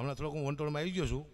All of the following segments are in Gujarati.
હમણાં થોડોક હું વંટોળમાં આવી ગયો છું.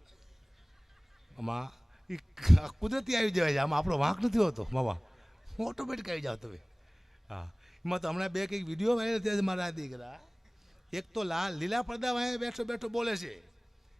આમાં એ કુદરતી આવી જવાય છે. આમાં આપણો વાંક નથી હોતો, મામા. હું ઓટોમેટિક આવી જાઓ તમે. હા. એમાં તો હમણાં બે કંઈક વીડિયો વાયરલ ત્યાં મારા દીકરા. એક તો લાલ લીલા પડદા વાંહે બેઠો બેઠો બોલે છે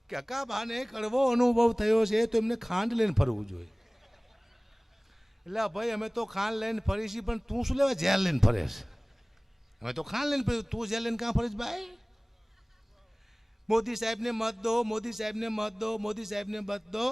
કે, અકા બાને કડવો અનુભવ થયો છે તો એમને ખાંડ લઈને ફરવું જોઈએ. એટલે ભાઈ, અમે તો ખાંડ લઈને ફરી છીએ પણ તું શું લેવા ઝેર લઈને ફરે છે? અમે તો ખાંડ લઈને ફરી તું ઝેર લઈને કાં ફરે છે, ભાઈ? મોદી સાહેબને મત દો, મોદી સાહેબને મત દો, મોદી સાહેબને મત દો.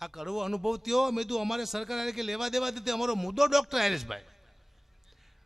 આ કડવો અનુભવ થયો. મેં કીધું અમારે સરકાર કે લેવા દેવા દીધી અમારો મુદ્દો ડૉક્ટર હરેશભાઈ.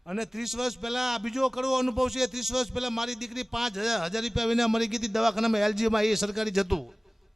અને ત્રીસ વર્ષ પહેલાં આ બીજો કડવો અનુભવ છે. ત્રીસ વર્ષ પહેલાં મારી દીકરી પાંચ હજાર હજાર રૂપિયા વિના મરી ગઈ હતી દવાખાનામાં એલજીમાં, એ સરકારી જતું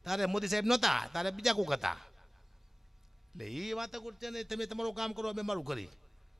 તારે મોદી સાહેબ નહોતા, તારે બીજા કોક હતા. એટલે એ વાત છે ને, તમે તમારું કામ કરો, અમે મારું કરી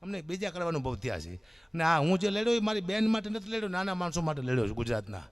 અમને બીજા કરવા અનુભવ થયા છે. અને આ હું જે લડ્યો એ મારી બેન માટે નથી લડ્યો, નાના માણસો માટે લડ્યો છું ગુજરાતના.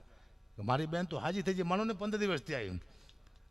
મારી બેન તો હાજી થઈ જાય માનો ને પંદર દિવસ આવી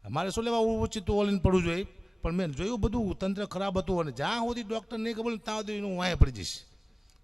મારે શું લેવા ઓછીતું ઓલીને પડવું જોઈએ. પણ મેં જોયું બધું, તંત્ર ખરાબ હતું અને જ્યાં સુધી ડૉક્ટર નહીં કબૂલ ત્યાં સુધી હું વાંહે પડી જઈશ.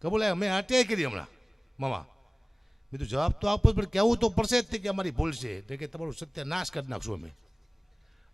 કબૂલ મેં હત્યા કરી હમણાં. મામા બીજું જવાબ તો આપો પણ કહેવું તો પડશે જ તે કે અમારી ભૂલ છે. એટલે કે તમારું સત્ય નાશ કરી નાખશું અમે.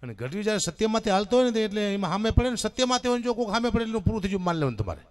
અને ઘટવી જ્યારે સત્યમાંથી હાલતો હોય ને એટલે એમાં સામે પડે ને, સત્યમાંથી હોય જો કોઈ સામે પડે એટલું પૂરું થઈ ગયું, માની લેવાનું તમારે.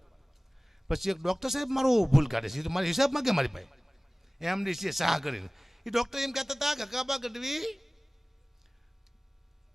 પછી એક ડૉક્ટર સાહેબ મારું ભૂલ કાઢે છે. તો મારી હિસાબમાં કે મારી પાસે? એમડી છે, સાહ કરીને. એ ડૉક્ટર એમ કહેતા હતા કે ગઢવી,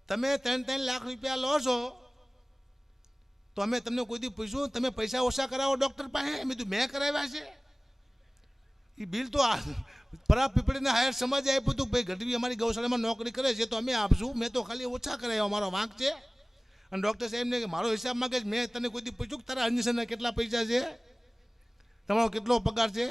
તમે ત્રણ ત્રણ લાખ રૂપિયા લો છો તો અમે તમને કોઈ દી પૂછ્યું, તમે પૈસા ઓછા કરાવો ડૉક્ટર પાસે? એમ કીધું, મેં કરાવ્યા છે. એ બિલ તો આ પરા પીપળીને હાયર સમાજે આપ્યું હતું ભાઈ, ગઢવી અમારી ગૌશાળામાં નોકરી કરે છે, તો અમે આપશું. મેં તો ખાલી ઓછા કરાવ્યા મારો વાંક છે. અને ડૉક્ટર સાહેબને કે, મારો હિસાબ માંગે મેં તને કોઈ દી પૂછ્યું કે તારા અંજસનના કેટલા પૈસા છે? તમારો કેટલો પગાર છે?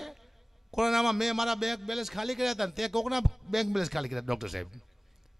કોરોનામાં મેં મારા બેંક બેલેન્સ ખાલી કર્યા હતા તે કોકના બેંક બેલેન્સ ખાલી કર્યા ડૉક્ટર સાહેબ.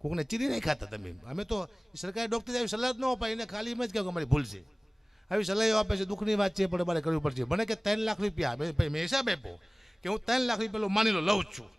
કોકને ચીરી નહીં ખાતા તમે. અમે તો સરકારી ડૉક્ટર આવી સલાહ ન અપાય, એને ખાલી એમ જ કહ્યું કે અમારી ભૂલ છે. આવી સલાહ આપે છે, દુઃખની વાત છે પણ મારે કરવી પડશે. મને કે ત્રણ લાખ રૂપિયા મેં હિસાબ આપ્યો કે હું ત્રણ લાખ રૂપિયા માની લો, લઉં જ છું.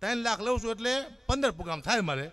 ત્રણ લાખ લઉં છું એટલે પંદર પ્રોગ્રામ થાય મારે.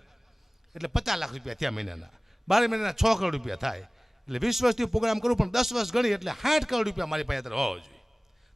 એટલે પચાસ લાખ રૂપિયા થયા મહિનાના. બાર મહિનાના છ કરોડ રૂપિયા થાય. એટલે વીસ વર્ષથી પ્રોગ્રામ કરું પણ દસ વર્ષ ગણી એટલે સાઠ કરોડ રૂપિયા મારી પાસે અત્યારે હોવા જોઈએ.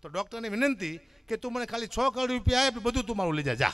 તો ડૉક્ટરને વિનંતી કે તું મને ખાલી છ કરોડ રૂપિયા આપે બધું તું મારું લઈ જા જા.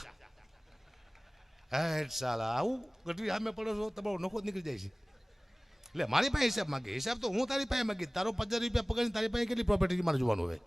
હેડ સાલા, આવું ગઢવી સામે પડો છો, તમારો નખો નીકળી જાય છે. એટલે મારી પાસે હિસાબ માગે. હિસાબ તો હું તારી પાસે માગી તારો પચાસ રૂપિયા પગાર તારી પાસે કેટલી પ્રોપર્ટી મારે જોવાનું હોય?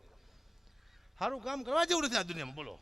સારું કામ કરવા જેવું નથી આ દુનિયામાં, બોલો.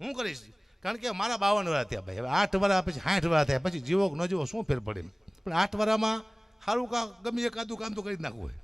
હું કરીશ? કારણ કે મારા બાવન વર્ષ થયા ભાઈ. હવે આઠ વર્ષ પછી સાઠ વર્ષ થયા. પછી જીવો ન જીવો, શું ફેર પડે પણ આઠ વર્ષમાં સારું કામ ગમે એ કાદું કામ તો કરી જ નાખવું હોય.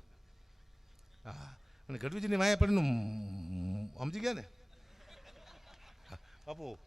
હા. અને ગઢવીજીની માયા પડીનું સમજી ગયા ને? બાપુ.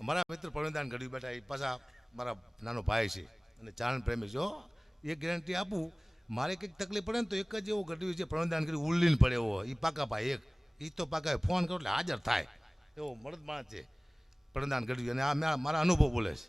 મારા મિત્ર પ્રવીણદાન ગઢવી બેઠા એ પાછા મારા નાનો ભાઈ છે. અને ચારણ પ્રેમી છે હો. એક ગેરંટી આપું મારે કંઈક તકલીફ પડે ને તો એક જ એવો ગઢવી છે પ્રવીણદાન કરી ઉલ્લીને પડે એવો. એ પાકા ભાઈ એક. એ તો પાકા ફોન કરો એટલે હાજર થાય. એવો મળદ માણસ છે પ્રવીણદાન ગઢવી. અને આ મેં- મારા અનુભવ બોલે છે.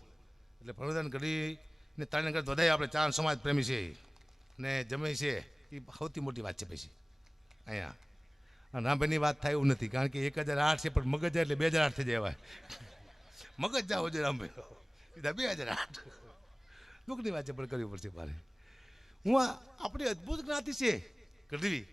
એટલે પ્રવીણદાન ગઢવી ને તારણ કરતા વધારે આપણે ચારણ સમાજ પ્રેમી છે. ને જમે છે. એ સૌથી મોટી વાત છે પછી. અહીંયા. રામભાઈની વાત થાય એવું નથી, કારણ કે એક હજાર આઠ છે, પણ મગજ એટલે બે હજાર આઠ થઈ જવાય મગજ જાવ છે રામભાઈ બે હજાર આઠ. દુઃખની વાત છે, પણ કરવી પડશે મારે. હું આ આપણી અદ્ભુત જ્ઞાતિ છે, ગઢવી.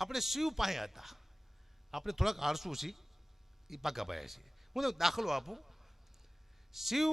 આપણે શિવ પાસે હતા. આપણે થોડાક આળસુ છીએ, એ પાકા પાયા છીએ. હું દાખલો આપું. શિવ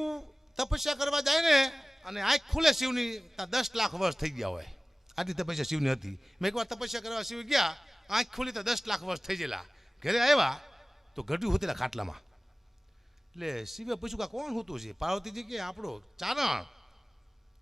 તપસ્યા કરવા જાય ને, અને આંખ ખુલે શિવની દસ લાખ વર્ષ થઈ ગયા હોય. આટલી તપસ્યા શિવની હતી. મેં એકવાર તપસ્યા કરવા શિવ ગયા આંખ ખુલી તો દસ લાખ વર્ષ થઈ ગયેલા. ઘરે આવ્યા તો ગઢવી હોતેલા ખાટલામાં. એટલે શિવે પૂછ્યું કે કોણ હોતું છે? પાર્વતીજી કે આપણો ચારણ.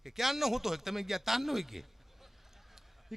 કે ક્યાં ન હોતો તમે ગયા તાન ન કે?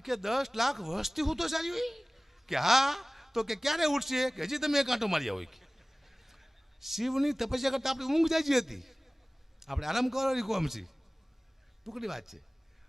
કે દસ લાખ વર્ષથી હોતો સારી હોય કે હા, તો કે ક્યારે ઉઠશે કે હજી તમે એક આંટો માર્યા હોય કે? શિવની તપસ્યા કરતા આપણી ઊંઘ જાજી હતી. આપણે આરામ કરવાની કોમ છે. ટુકડી વાત છે.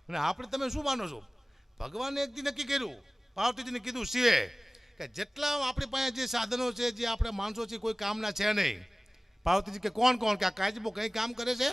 અને આપણે તમે શું માનો છો? ભગવાને એક દી નક્કી કર્યું. પાર્વતીજીને કીધું, શિવે, કે જેટલા આપણી પાસે જે સાધનો છે, જે આપણે માણસો છે, કોઈ કામના છે નહીં. પાર્વતીજી કે, કોણ કોણ? કે આ કાચબો કંઈ કામ કરે છે?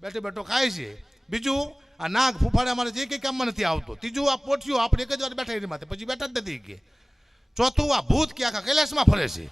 બેઠો બેઠો ખાય છે. બીજું, આ નાગ ફૂફાડે અમારે જે કંઈ કામમાં નથી આવતો. ત્રીજું, આ પોઠિયું આપણે એક જ વાર બેઠા એની માથે, પછી બેઠા જ નથી કે. ચોથું, આ ભૂત કે આખા કૈલાસમાં ફરે છે.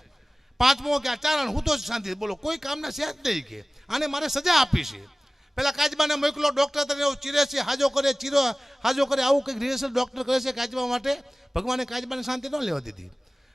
પાંચમો, કે આ ચારણ હું તો શાંતિ બોલો, કોઈ કામના છે જ નહીં કે. આને મારે સજા આપી છે. પેલા કાચબાને મોકલો ડૉક્ટર તને ચીરે છે, હાજો કરે, ચીરો, હાજો કરે, આવું કંઈક રિહર્સલ ડૉક્ટર કરે છે કાચબા માટે. ભગવાને કાચબાને શાંતિ ન લેવા દીધી.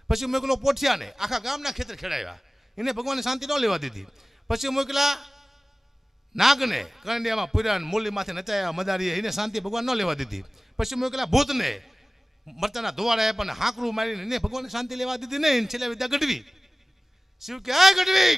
પછી મોકલો પોઠિયાને, આખા ગામના ખેતર ખેડાવ્યા. એને ભગવાને શાંતિ ન લેવા દીધી. પછી મોકલા નાગને કરંડિયામાં પૂર્યા મૂલીમાંથી નચાયા, મદારીએ, એને શાંતિ ભગવાન ન લેવા દીધી. પછી મોકલા ભૂતને, મરચાના ધોવાડાએ પણ હાંકરું મારીને એને ભગવાનને શાંતિ લેવા દીધી નહીં છેલ્લે વિદ્યા ગઢવી. શિવ કે આ ગઢવી,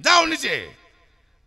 જાઓ નીચે.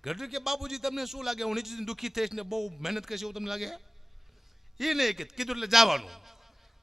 ગઢવી કે, બાપુજી, તમને શું લાગે? હું નીચે દુઃખી થઈશ ને બહુ મહેનત કરીશ એવું તમને લાગે? એ નહીં કીધું એટલે જવાનું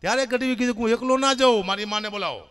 ત્યારે ગઢવી કીધું હું એકલો ના જાઉં, મારી માને બોલાવો.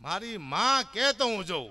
મારી માં કે તો હું જઉં.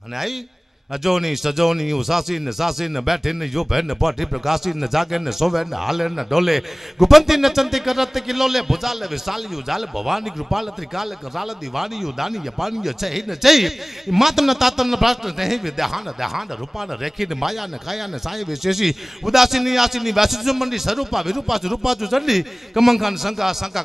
અને આવી અજોની, સજોની ઉસાસી સાસી ને સાસી ને બેઠી ને જો ભેર ને ભઠી પ્રકાશી ને જાગે ને સોવે ને હાલે ને ડોલે ગુપંતી ને ચંતી કરત કિલો લે ભુજાલે, વિશાલ્યુ, જાલે, ભવાની, કૃપાલ, ત્રિકાલ કરાલ દિવાનીયુ, દાનીય દાની યપાની છે હી ને છે માતમ ને તાતમ ને પ્રાષ્ટ ને હી દેહાન દેહાન રૂપાન રેખી ને માયા ને કાયા ને સાય વિશેષી ઉદાસી ની આસી ની વાસી જુમંડી સ્વરૂપા વિરૂપા રૂપા ચંડી, કમંખાન, શંકા શંકા,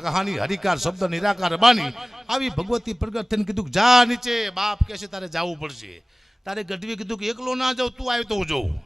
કહાની, હરિકાર, શબ્દ, નિરાકાર, બાની, આવી ભગવતી પ્રગટ થઈને કીધું જા નીચે, બાપ કે છે તારે જાવું પડશે. તારે ગઢવી કીધું કે એકલો ના જાઉં, તું આવ્યો તો હું જોઉં.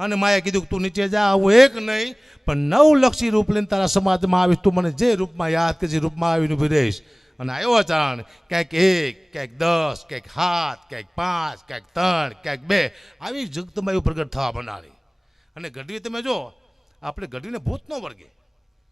અને માએ કીધું કે તું નીચે જા હું એક નહીં, પણ નવ લક્ષી રૂપ લઈને તારા સમાજમાં આવીશ. તું મને જે રૂપમાં યાદ કે જે રૂપમાં આવીને ઊભી રહીશ. અને આવ્યો અચાણ ક્યાંક એક, ક્યાંક દસ, ક્યાંક સાત, ક્યાંક પાંચ, ક્યાંક ત્રણ, ક્યાંક બે. આવી જગતમાં પ્રગટ થવા બનાવી. અને ગઢવી તમે જો, આપણે ગઢવીને ભૂત ન વર્ગે.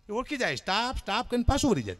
એ ઓળખી જાય, સ્ટાફ સ્ટાફ કરીને પાછું વળી જાય.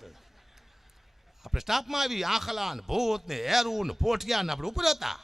આપણે સ્ટાફમાં આવી આખલા ને ભૂત ને હેરું ને પોઠિયા ને આપણે ઉપર હતા.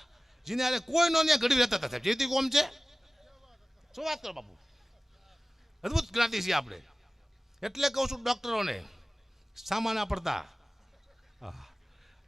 જેને હારે કોઈ ત્યાં ઘડી રહેતા હતા જેથી કોમ છે? શું વાત કરો બાપુ? અદભુત જ્ઞાતિ છીએ આપણે. એટલે કહું છું ડૉક્ટરોને, સામાના પડતા.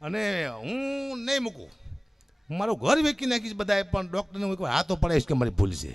અને હું નહીં મૂકું. મારું ઘર વેચી નાખીશ બધાએ, પણ ડૉક્ટરને હું હાથો પડાવીશ કે મારી ભૂલ છે.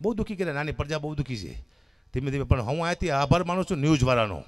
બહુ દુઃખી કરે નાની પ્રજા બહુ દુઃખી છે. ધીમે ધીમે, પણ હું અહીંયાથી આભાર માનું છું ન્યૂઝવાળાનો.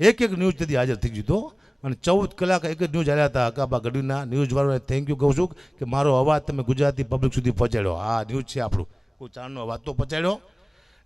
એક એક ન્યૂઝ તેથી હાજર થઈ હતો. અને ચૌદ કલાક એક જ ન્યૂઝ આવ્યા હતા અકાબા ગઢવીના ન્યૂઝવાળાને થેન્ક યુ કહું છું કે મારો અવાજ તમે ગુજરાતી પબ્લિક સુધી પહોંચાડ્યો. આ ન્યૂઝ છે આપણું. કોઈ ચાણનો અવાજ તો પહોંચાડ્યો.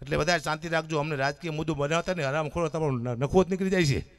એટલે બધા શાંતિ રાખજો. અમને રાજકીય મુદ્દો બનાવતા ને હરામખોરો તમારો નખો જ નીકળી જાય છે.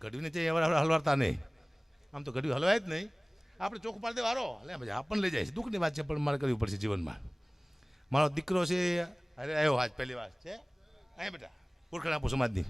ગઢવીને જઈ હલવાડતા નહીં. આમ તો ગઢવી હલવાય જ નહીં. આપણે ચોખ્ખું પાડી દેવા હારો. એટલે પછી આપણને લઈ જાય છે. દુઃખની વાત છે, પણ મારે કરવી પડશે જીવનમાં. મારો દીકરો છે, અરે, આવ્યો આજ પહેલી વાર છે. અહીંયા બેટા, ઓળખાણ આપું સમાજની.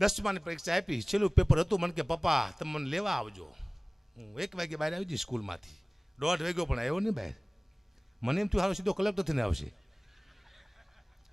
દસમાની પરીક્ષા આપી, છેલ્લું પેપર હતું મને કે, પપ્પા, તમે મને લેવા આવજો. હું એક વાગે બહાર આવી જઈશ સ્કૂલમાંથી. દોઢ વાગ્યો, પણ આવ્યો નહીં બહાર. મને એમ થયું હારો સીધો કલેક્ટર થઈને આવશે.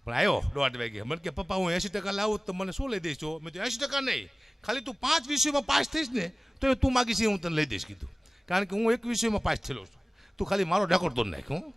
પણ આવ્યો દોઢ વાગે. મને કે, પપ્પા, હું એંસી ટકા લાવું, તો મને શું લઈ દઈશ? છો મેં તો એંસી ટકા નહીં. ખાલી તું પાંચ વિષયોમાં પાસ થઈશ ને, તો તું માગીશ હું તને લઈ દઈશ, કીધું. કારણ કે હું એક વિષયમાં પાસ થયેલો છું. તું ખાલી મારો રેકોર્ડ તો નાખ, હું.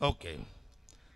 ઓકે.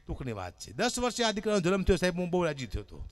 દુઃખની વાત છે. દસ વર્ષે આ દીકરાનો જન્મ થયો સાહેબ, હું બહુ રાજી થયો હતો.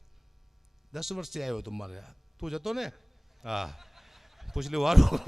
દસ વર્ષથી આવ્યો તો મારે. તું જતો ને? હા. પૂછલી વારું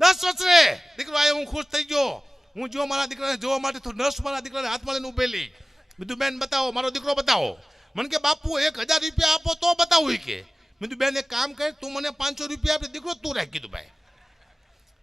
દસ વર્ષે! દીકરો આવ્યો હું ખુશ થઈ ગયો. હું જો મારા દીકરાને જોવા માટે તો નર્સ મારા દીકરાને હાથમાં લઈને ઉભેલી. બીજું બેન બતાવો મારો દીકરો બતાવો. મને કે બાપુ એક હજાર રૂપિયા આપો તો બતાવું કે. બીજું બેન એક કામ કર તું મને પાંચસો રૂપિયા આપી દીકરો તું રાખ કીધું ભાઈ.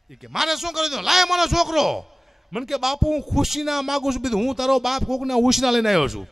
એ કે મારે શું કરી દો લાય મારો છોકરો. મને કે બાપુ હું ખુશીના માગું છું. બીજું હું તારો બાપ કોકના ઉશના લઈને આવ્યો છું.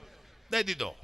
દઈ દીધો.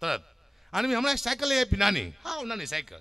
તરત. અને મેં હમણાં સાયકલ આપી નાની. હા નાની સાયકલ.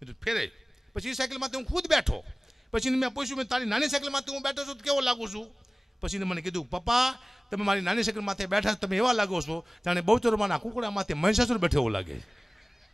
કીધું, ફેરે. પછી એ સાયકલમાંથી હું ખુદ બેઠો. પછી મેં પૂછ્યું, મેં તારી નાની સાયકલમાંથી હું બેઠો છું કેવો લાગુ છું? પછી મને કીધું, પપ્પા, તમે મારી નાની સાયકલ બેઠા તમે એવા લાગો છો જાણે બહુચરમાના કુકડા માથે મહિષાસુર બેઠો એવું લાગે.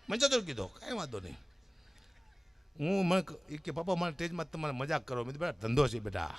મહિષાસુર કીધો, કાંઈ વાંધો નહીં. હું મને એ કે, પપ્પા, મારા સ્ટેજમાં તમારે મજાક કરો. મેં બેટા, ધંધો છે બેટા.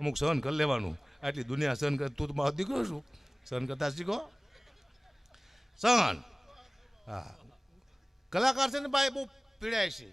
અમુક સહન કરી લેવાનું. આટલી દુનિયા સહન કર, તું તો મારો દીકરો છું. સહન કરતા શીખો. સહન. હા. કલાકાર છે ને ભાઈ, બહુ પીડાય છે.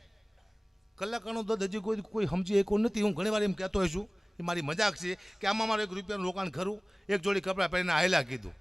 કલાકારનો દર્દ હજી કોઈ કોઈ સમજી એકો નથી. હું ઘણી વાર એમ કહેતો હોય છું એ મારી મજાક છે કે આમાં મારે એક રૂપિયાનું રોકાણ ખરું. એક જોડી કપડાં પહેરીને આવેલા કીધું.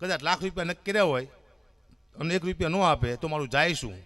કદાચ લાખ રૂપિયા નક્કી કર્યા હોય અને એક રૂપિયા ન આપે તો મારું જાય શું?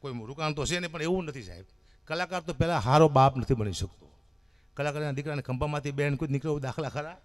કોઈ રોકાણ તો છે નહીં, પણ એવું નથી સાહેબ. કલાકાર તો પહેલાં હારો બાપ નથી બની શકતો. કલાકારના દીકરાને ખંભામાંથી બેન કોઈ નીકળ્યો દાખલા ખરા?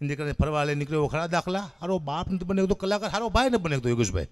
દીકરાને ફરવા લઈ નીકળ્યો ખરા દાખલા? હારો બાપ નથી બને તો કલાકાર હારો ભાઈ નથી બને તો યોગેશભાઈ.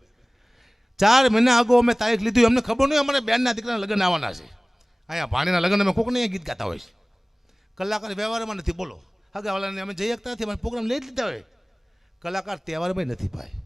ચાર મહિના અગાઉ અમે તારીખ લીધી અમને ખબર નહીં અમારે બેનના દીકરાના લગ્ન આવવાના છે. અહીંયા ભાણીના લગ્ન અમે કોકને ગીત ગાતા હોય છે. કલાકાર વ્યવહારમાં નથી, બોલો. હગાવાલાને અમે જઈ શકતા નથી પ્રોગ્રામ લઈ જ લીધા હોય. કલાકાર તહેવારમાં નથી ભાઈ.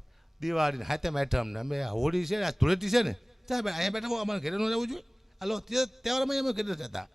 દિવાળી હાથે આઈટમ ને, અમે હોળી છે ને, આ ધૂળેટી છે ને, ચાલ ભાઈ, અહીંયા બેઠા અમારે ઘરે ન રહેવું જોઈએ. હાલો તહેવારમાં અમે ઘરે જતા.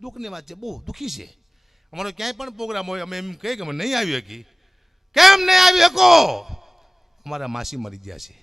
દુઃખની વાત છે, બહુ દુઃખી છે. અમારો ક્યાંય પણ પ્રોગ્રામ હોય, અમે એમ કહીએ કે અમે નહીં આવી શકી કેમ નહીં આવી શકો? અમારા માસી મરી ગયા છે.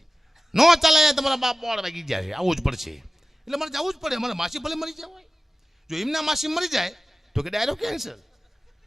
નો ચાલે, તમારા બાપ બોળ વાગી ગયા છે. આવું જ પડશે. એટલે મારે જવું જ પડે. મારે માસી ભલે મરી જાય હોય. જો એમના માસી મરી જાય, તો કે ડાયરેક્ટ કેન્સર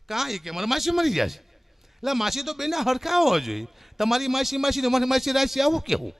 કાંઈ કે મારા માસી મરી જાય છે. એટલે માસી તો બેના હરખા હોવા જોઈએ. તમારી માસી માસી તમારી મારી માસી રાશિ આવું કેવું?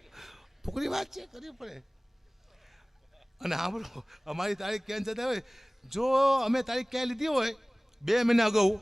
ફૂકરી વાત છે, કરવી પડે. અને સાંભળો અમારી તારીખ ક્યાં જતા હોય. જો અમે તારીખ ક્યાં લીધી હોય, બે મહિના અગાઉ,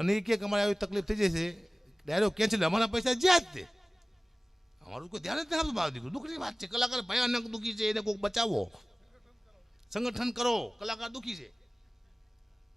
અને એ કે અમારે આવી તકલીફ થઈ જશે ડાયરેક્ટ કેન્સલ અમારા પૈસા જ્યાં જ તે. અમારું કોઈ ધ્યાન જ નથી આપતું મારું દીકરું દુઃખની વાત છે, કલાકાર ભયાનક દુઃખી છે, એને કોઈક બચાવો. સંગઠન કરો, કલાકાર દુઃખી છે.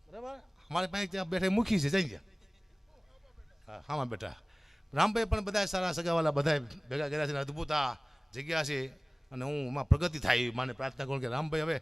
બરાબર? અમારે પાસે ત્યાં બેઠા મુખી છે, જઈ ગયા હામાં બેઠા રામભાઈ પણ બધા સારા સગાવાલા બધા ભેગા કર્યા છે અદભુત આ જગ્યા છે. અને હું એમાં પ્રગતિ થાય માને પ્રાર્થના કરું કે રામભાઈ હવે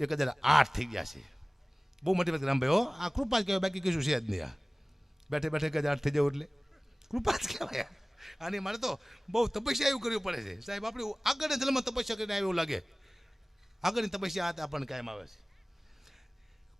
એક હજાર આઠ થઈ ગયા છે. બહુ મોટી વાત રામભાઈ, હો. આ કૃપા જ કહેવાય, બાકી કશું છે જ નહીં આ. બેઠે બેઠે એક હજાર આઠ થઈ જવું એટલે. કૃપા જ કહેવાય આની મારે તો બહુ તપસ્યા એવું કરવી પડે છે. સાહેબ, આપણે આગળ જન્મમાં તપસ્યા કરીને આવ્યું લાગે. આગળની તપસ્યા આ આપણને કાયમ આવે છે.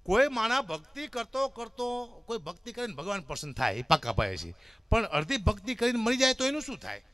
કોઈ માણા ભક્તિ કરતો કરતો કોઈ ભક્તિ કરીને ભગવાન પ્રસન્ન થાય, એ પાકા પાય છે. પણ અડધી ભક્તિ કરીને મરી જાય તો એનું શું થાય?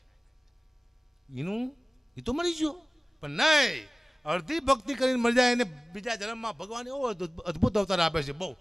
એનું, એ તો મરી ગયો. પણ નહીં, અડધી ભક્તિ કરીને મરી જાય એને બીજા જન્મમાં ભગવાન એવો અદ્ભુત અવતાર આપે છે. બહુ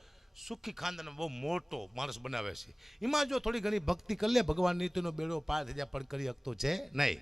સુખી ખાનદાન બહુ મોટો માણસ બનાવે છે. એમાં જો થોડી ઘણી ભક્તિ કરી લે, ભગવાન નીતિનો બેડો પાર થઈ જાય, પણ કરી શકતો છે નહીં.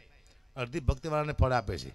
અડધી ભક્તિવાળાને ફળ આપે છે.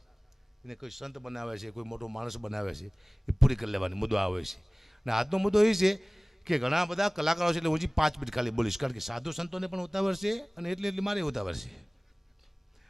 એને કોઈ સંત બનાવે છે, કોઈ મોટો માણસ બનાવે છે, એ પૂરી કરી લેવાની, મુદ્દો આવે છે. અને આજનો મુદ્દો એ છે કે ઘણા બધા કલાકારો છે, એટલે હું પાંચ મિનિટ ખાલી બોલીશ, કારણ કે સાધુ સંતોને પણ ઉતાવળ છે અને એટલી એટલી મારે ઉતાવળ છે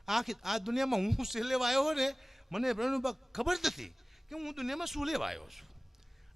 આખી, આ દુનિયામાં હું શું લેવા આવ્યો ને, મને પ્રણુભાગ ખબર નથી કે હું દુનિયામાં શું લેવા આવ્યો છું.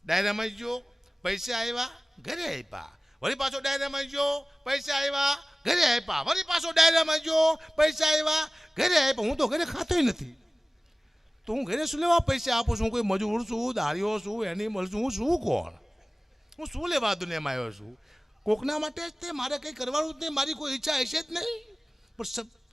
ડાયરામાં જો પૈસા આવ્યા ઘરે આપ્યા વળી પાછો ડાયરામાં જો પૈસા આવ્યા ઘરે આપ્યા વળી પાછો ડાયરામાં જો પૈસા આવ્યા ઘરે આપ્યા હું તો ઘરે ખાતોય નથી. તો હું ઘરે શું લેવા પૈસા આપું છું? કોઈ મજૂર છું દાળીઓ છું એનિમલ છું, હું શું કોણ? હું શું લેવા દુનિયામાં આવ્યો છું? કોકના માટે જ તે, મારે કંઈ કરવાનું જ નહીં, મારી કોઈ ઈચ્છા હશે જ નહીં. પણ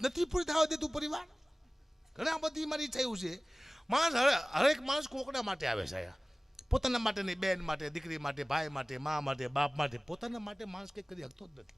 નથી પૂરી થવા દેતું પરિવાર? ઘણા બધી મારી ઈચ્છા એવું છે. માણસ, હરે- હરેક માણસ કોકના માટે આવે છે અહીંયા. પોતાના માટેની બેન માટે, દીકરી માટે, ભાઈ માટે, મા માટે, બાપ માટે, પોતાના માટે માણસ કંઈ કરી શકતો જ નથી.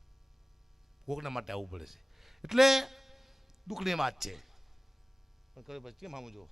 કોકના માટે આવવું પડે છે. એટલે દુઃખની વાત છે. પણ કરે પછી કેમ આમ જો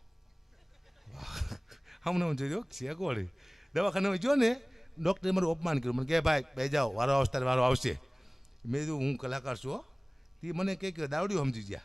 હમણાં હું જોયો છે કોળી. દવાખાને જો ને ડૉક્ટરે મારું અપમાન કર્યું. મને કે ભાઈ બે જાઓ, વારો આવશે, તારે વારો આવશે. મેં કીધું, હું કલાકાર છું તે મને કહે કે, દાવડીઓ સમજી ગયા.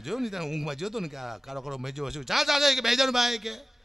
જોયું ને ત્યાં ઊંઘમાં જોતો ને કે, આ કાળો કાળો મેં જોયો છું ચા ચા કે બે ભાઈ, કે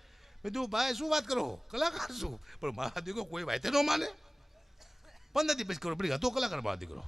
મેં ભાઈ, શું વાત કરો કલાકાર શું પણ મારા દીકરો કોઈ વાતે ન માને. પંદર દિવસ કરો પડી હતો કલાકાર મારા દીકરો.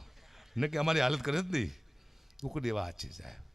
ને કે, અમારી હાલત કરે જ નહીં. દુઃખની વાત છે સાહેબ.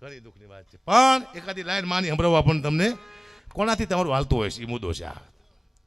ઘણી દુઃખની વાત છે. પણ એકાદી લાઈન માની સંભળાવવા પણ તમને કોનાથી તમારું હાલતું હોય છે એ મુદ્દો છે આ.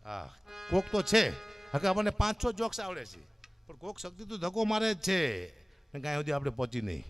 હા, કોક તો છે. હકે આપણને પાંચ છ જોક્સ આવડે છે. પણ કોક શક્તિ તો ધક્કો મારે જ છે. ને કાંઈ સુધી આપણે પહોંચી નહીં.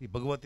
એ ભગવતી